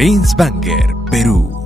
Benz Perú.